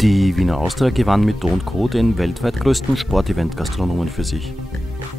Die Wiener Austria gewann mit Do Co. den weltweit größten Sportevent-Gastronomen für sich.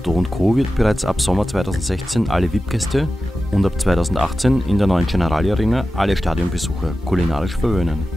Do Co. wird bereits ab Sommer 2016 alle VIP-Gäste und ab 2018 in der neuen Generali Arena alle Stadionbesucher kulinarisch verwöhnen.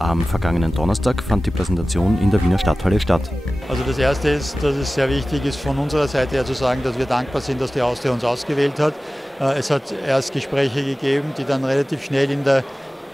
Am vergangenen Donnerstag fand die Präsentation in der Wiener Stadthalle statt. Also das Erste ist, dass es sehr wichtig ist, von unserer Seite her zu sagen, dass wir dankbar sind, dass die Austria uns ausgewählt hat. Äh, es hat erst Gespräche gegeben, die dann relativ schnell in der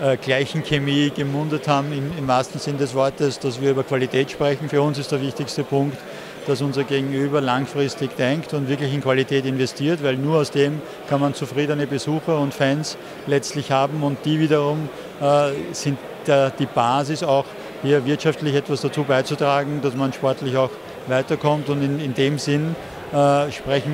äh, gleichen Chemie gemundet haben, im, im wahrsten Sinn des Wortes, dass wir über Qualität sprechen. Für uns ist der wichtigste Punkt, dass unser Gegenüber langfristig denkt und wirklich in Qualität investiert, weil nur aus dem kann man zufriedene Besucher und Fans letztlich haben und die wiederum äh, sind der, die Basis auch hier wirtschaftlich etwas dazu beizutragen, dass man sportlich auch weiterkommt und in, in dem Sinn äh, sprechen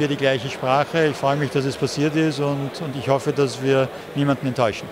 wir die gleiche Sprache. Ich freue mich, dass es passiert ist und, und ich hoffe, dass wir niemanden enttäuschen.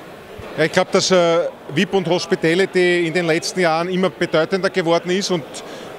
Ja, ich glaube, dass äh, VIP und Hospitality in den letzten Jahren immer bedeutender geworden ist und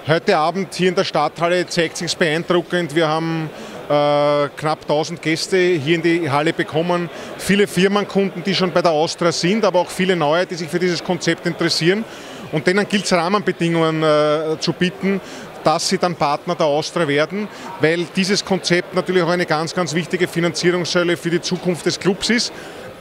heute Abend hier in der Stadthalle zeigt sich beeindruckend. Wir haben äh, knapp 1000 Gäste hier in die Halle bekommen, viele Firmenkunden, die schon bei der Austria sind, aber auch viele neue, die sich für dieses Konzept interessieren. Und denen gilt es Rahmenbedingungen äh, zu bieten, dass sie dann Partner der Austria werden, weil dieses Konzept natürlich auch eine ganz, ganz wichtige Finanzierungssäule für die Zukunft des Clubs ist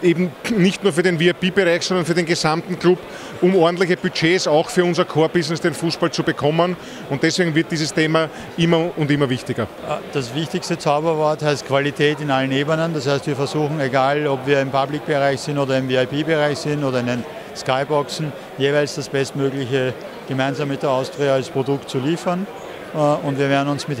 eben nicht nur für den VIP-Bereich, sondern für den gesamten Club, um ordentliche Budgets auch für unser Core-Business, den Fußball, zu bekommen. Und deswegen wird dieses Thema immer und immer wichtiger. Das wichtigste Zauberwort heißt Qualität in allen Ebenen. Das heißt, wir versuchen, egal ob wir im Public-Bereich sind oder im VIP-Bereich sind oder in den Skyboxen, jeweils das Bestmögliche gemeinsam mit der Austria als Produkt zu liefern. Äh, und wir werden uns mit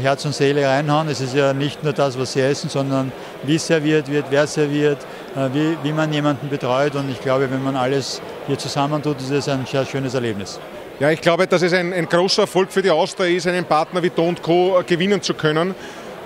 Herz und Seele reinhauen. Es ist ja nicht nur das, was sie essen, sondern wie serviert wird, wer serviert, wie, wie man jemanden betreut. Und ich glaube, wenn man alles hier zusammentut, ist es ein sehr schönes Erlebnis. Ja, ich glaube, dass es ein, ein großer Erfolg für die Austria ist, einen Partner wie Do Co. Äh, gewinnen zu können.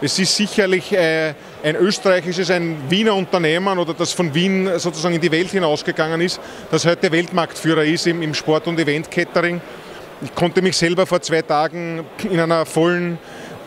Es ist sicherlich äh, ein österreichisches, ein Wiener Unternehmen oder das von Wien sozusagen in die Welt hinausgegangen ist, das heute Weltmarktführer ist im, im Sport- und Event-Catering. Ich konnte mich selber vor zwei Tagen in einer vollen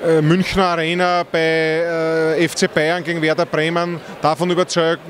äh, Münchner Arena bei äh, FC Bayern gegen Werder Bremen davon überzeugen,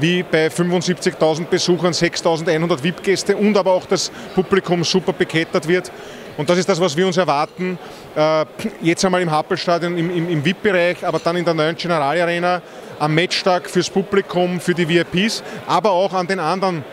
wie bei 75.000 Besuchern 6.100 VIP-Gäste und aber auch das Publikum super bekettet wird. Und das ist das, was wir uns erwarten. Äh, jetzt einmal im Happelstadion im, im, im VIP-Bereich, aber dann in der neuen Generali Arena am Matchtag fürs Publikum, für die VIPs, aber auch an den anderen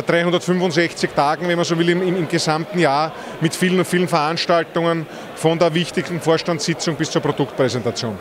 365 äh, Tagen, wenn man so will, im, im, gesamten Jahr mit vielen und vielen Veranstaltungen von der wichtigsten Vorstandssitzung bis zur Produktpräsentation.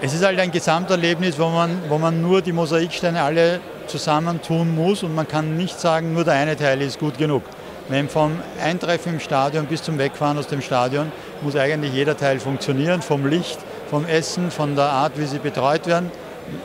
Es ist halt ein Gesamterlebnis, wo man, wo man nur die Mosaiksteine alle zusammen tun muss und man kann nicht sagen, nur der eine Teil ist gut genug. Wenn vom Eintreffen im Stadion bis zum Wegfahren aus dem Stadion muss eigentlich jeder Teil funktionieren, vom Licht, vom Essen, von der Art, wie sie betreut werden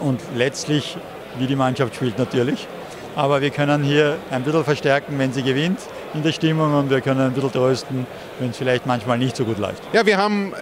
und letztlich, wie die Mannschaft spielt natürlich. Aber wir können hier ein bisschen verstärken, wenn sie gewinnt in der Stimmung und wir können ein bisschen trösten, wenn es vielleicht manchmal nicht so gut läuft. Ja, wir haben,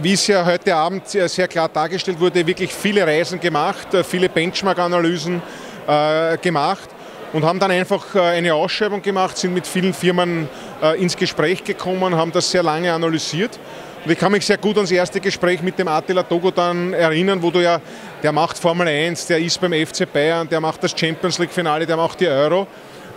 wie es ja heute Abend sehr klar dargestellt wurde, wirklich viele Reisen gemacht, äh, viele Benchmark-Analysen äh, gemacht und haben dann einfach äh, eine Ausschreibung gemacht, sind mit vielen Firmen äh, ins Gespräch gekommen, haben das sehr lange analysiert und ich kann mich sehr gut ans erste Gespräch mit dem Attila Togo dann erinnern, wo du ja, der macht Formel 1, der ist beim FC Bayern, der macht das Champions League Finale, der macht die Euro.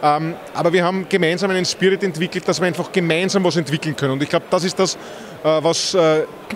Ähm, aber wir haben gemeinsam einen Spirit entwickelt, dass wir einfach gemeinsam was entwickeln können. Und ich glaube, das ist das, äh, was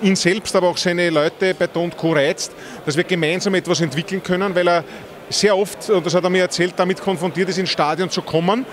ihn selbst, aber auch seine Leute bei Don't Co reizt, dass wir gemeinsam etwas entwickeln können, weil er sehr oft, das hat er mir erzählt, damit konfrontiert ist, ins Stadion zu kommen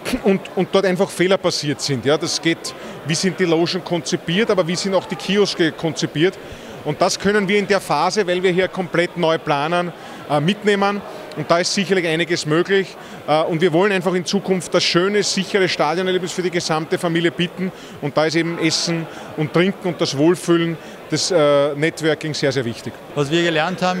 und, und dort einfach Fehler passiert sind. Ja, das geht, wie sind die Logen konzipiert, aber wie sind auch die Kioske konzipiert. Und das können wir in der Phase, weil wir hier komplett neu planen, äh, mitnehmen. Und da ist sicherlich einiges möglich. Äh, und wir wollen einfach in Zukunft das schöne, sichere Stadionerlebnis für die gesamte Familie bieten. Und da ist eben Essen und Trinken und das Wohlfühlen des äh, Networking sehr, sehr wichtig. Was wir gelernt haben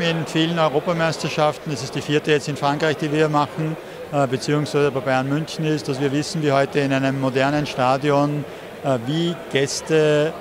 in vielen Europameisterschaften, das ist die vierte jetzt in Frankreich, die wir machen, äh, beziehungsweise bei Bayern München ist, dass wir wissen, wie heute in einem modernen Stadion, äh, wie Gäste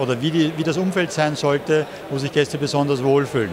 oder wie, die, wie das Umfeld sein sollte, wo sich Gäste besonders wohlfühlen.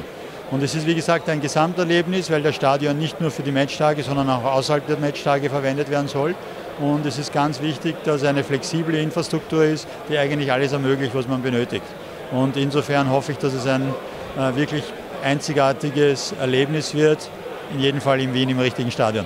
Und es ist wie gesagt ein Gesamterlebnis, weil das Stadion nicht nur für die Matchtage, sondern auch außerhalb der Matchtage verwendet werden soll. Und es ist ganz wichtig, dass eine flexible Infrastruktur ist, die eigentlich alles ermöglicht, was man benötigt. Und insofern hoffe ich, dass es ein äh, wirklich einzigartiges Erlebnis wird, in jedem Fall in Wien im richtigen Stadion.